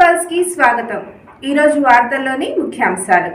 పల్స్కి స్వాగతం. ఈరోజు వార్తల్లోని ముఖ్యాంశాలు.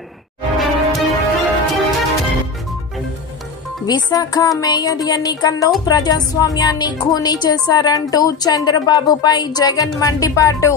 విశాఖ మేయర్ ఎన్నికల్లో ప్రజాస్వామ్యాన్ని ఖూనీ చేశారంటూ చంద్రబాబుపై జగన్ మండిపాటు.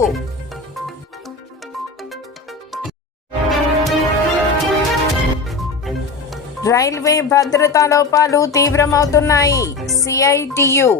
రైల్వే భద్రతా లోపాలు తీవ్రమవుతున్నాయి. సిఐటియు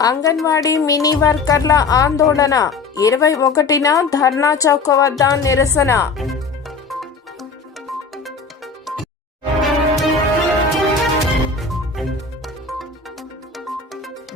అంగన్వాడీ మినీ వర్కర్ల ఆందోళన ఇరవై ఒకటిన ధర్నా చౌక వద్ద నిరసన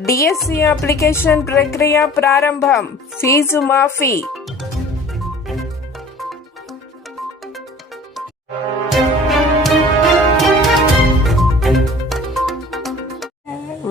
డిఎస్సి అప్లికేషన్ ప్రక్రియ ప్రారంభం ఫీజు మాఫీ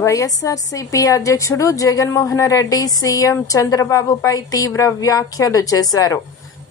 వైఎస్ఆర్సీపీ అధ్యక్షుడు జగన్మోహన్ రెడ్డి సీఎం చంద్రబాబుపై తీవ్ర వ్యాఖ్యలు చేశారు.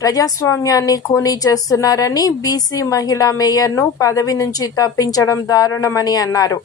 ప్రజాస్వామ్యాన్ని ఖూనీ చేస్తున్నారని బీసీ మహిళా మేయర్ను పదవి నుంచి తప్పించడం దారుణమని అన్నారు.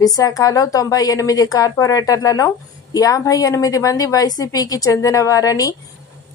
విశాఖలో తొంభై ఎనిమిది కార్పొరేటర్లలో యాభై ఎనిమిది మంది వైసీపీకి చెందినవారని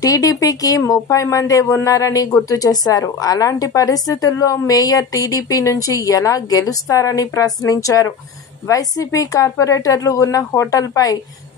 టీడీపీకి ముప్పై మందే ఉన్నారని గుర్తు చేశారు. అలాంటి పరిస్థితుల్లో మేయర్ టీడీపీ నుంచి ఎలా గెలుస్తారని ప్రశ్నించారు. వైసీపీ కార్పొరేటర్లు ఉన్న హోటల్పై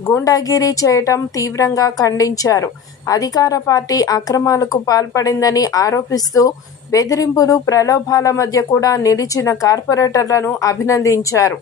గూండాగిరీ చేయటం తీవ్రంగా ఖండించారు. అధికార పార్టీ అక్రమాలకు పాల్పడిందని ఆరోపిస్తూ బెదిరింపులు ప్రలోభాల మధ్య కూడా నిలిచిన కార్పొరేటర్లను అభినందించారు.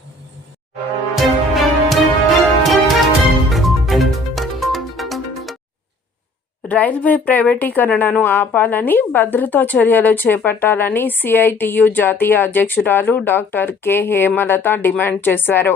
రైల్వే ప్రైవేటీకరణను ఆపాలని భద్రతా చర్యలు చేపట్టాలని సిఐటియు జాతీయ అధ్యక్షురాలు డాక్టర్ కె. హేమలత డిమాండ్ చేశారు.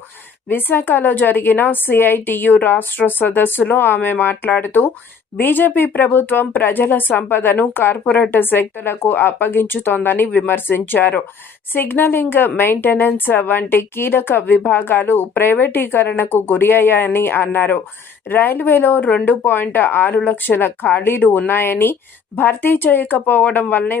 విశాఖలో జరిగిన సిఐటియు రాష్ట్ర సదస్సులో ఆమె మాట్లాడుతూ బీజేపీ ప్రభుత్వం ప్రజల సంపదను కార్పొరేట్ శక్తులకు అప్పగించుతోందని విమర్శించారు. సిగ్నలింగ్ మెయింటెనెన్స్ వంటి కీలక విభాగాలు ప్రైవేటీకరణకు గురి అయ్యాయని అన్నారు. రైల్వేలో రెండు పాయింట్ ఆరు లక్షల ఖాళీలు ఉన్నాయని భర్తీ చేయకపోవడం వల్లే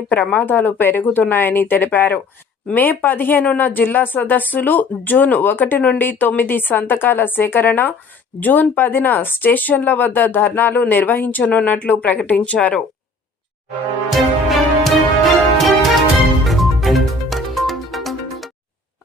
ప్రమాదాలు పెరుగుతున్నాయని తెలిపారు. మే పదిహేనున జిల్లా సదస్సులు జూన్ ఒకటి నుండి తొమ్మిది సంతకాల సేకరణ జూన్ పదిన స్టేషన్ల వద్ద ధర్నాలు నిర్వహించనున్నట్లు ప్రకటించారు.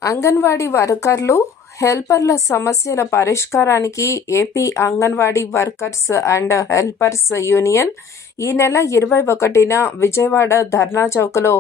అంగన్వాడీ వర్కర్లు హెల్పర్ల సమస్యల పరిష్కారానికి AP Anganwadi workers and helpers union ఈ నెల ఇరవై ఒకటిన విజయవాడ ధర్నా చౌక్లో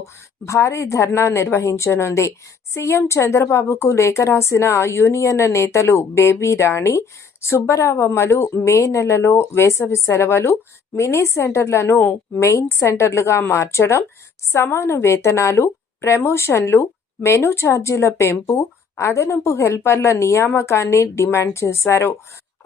భారీ ధర్నా నిర్వహించనుంది. సీఎం చంద్రబాబుకు లేఖ రాసిన యూనియన్ నేతలు బేబీ రాణి సుబ్బరావమ్మలు మే నెలలో వేసవి సెలవులు మినీ సెంటర్లను మెయిన్ సెంటర్లుగా మార్చడం సమాన వేతనాలు ప్రమోషన్లు మెనూ ఛార్జీల పెంపు అదనపు హెల్పర్ల నియామకాన్ని డిమాండ్ చేశారు.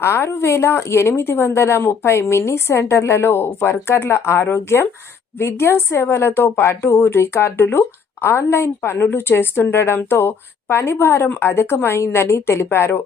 ఆరు వేల ఎనిమిది వందల ముప్పై మినీ సెంటర్లలో వర్కర్ల ఆరోగ్యం విద్యా సేవలతో పాటు రికార్డులు ఆన్లైన్ పనులు చేస్తుండటంతో పనిభారం అధికమైందని తెలిపారు.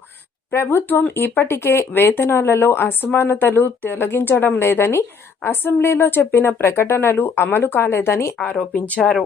ప్రభుత్వం ఇప్పటికే వేతనాలలో అసమానతలు తొలగించడం లేదని అసెంబ్లీలో చెప్పిన ప్రకటనలు అమలు కాలేదని ఆరోపించారు.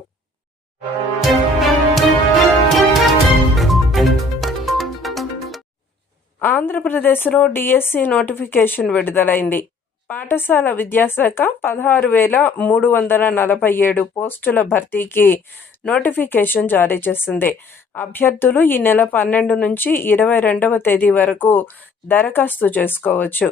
ఆంధ్రప్రదేశ్లో డిఎస్సి నోటిఫికేషన్ విడుదలైంది. పాఠశాల విద్యాశాఖ పదహారు వేల మూడు వందల నలభై ఏడు పోస్టుల భర్తీకి నోటిఫికేషన్ జారీ చేసింది. అభ్యర్థులు ఈ నెల పన్నెండు నుంచి ఇరవై రెండవ తేదీ వరకు దరఖాస్తు చేసుకోవచ్చు.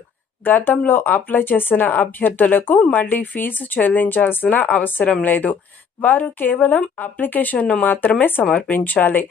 గతంలో అప్లై చేసిన అభ్యర్థులకు మళ్ళీ ఫీజు చెల్లించాల్సిన అవసరం లేదు. వారు కేవలం అప్లికేషన్ను మాత్రమే సమర్పించాలి.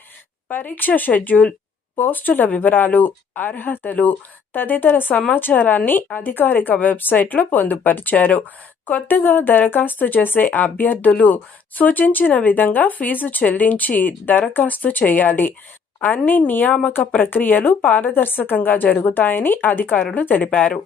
పరీక్ష షెడ్యూల్ పోస్టుల వివరాలు అర్హతలు తదితర సమాచారాన్ని అధికారిక వెబ్సైట్లో పొందుపరిచారు. కొత్తగా దరఖాస్తు చేసే అభ్యర్థులు సూచించిన విధంగా ఫీజు చెల్లించి దరఖాస్తు చేయాలి. అన్ని నియామక ప్రక్రియలు పారదర్శకంగా జరుగుతాయని అధికారులు తెలిపారు.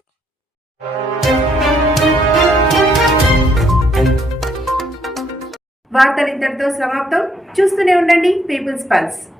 వార్తలు ఇంతటితో సమాప్తం. చూస్తూనే ఉండండి. People's Pulse.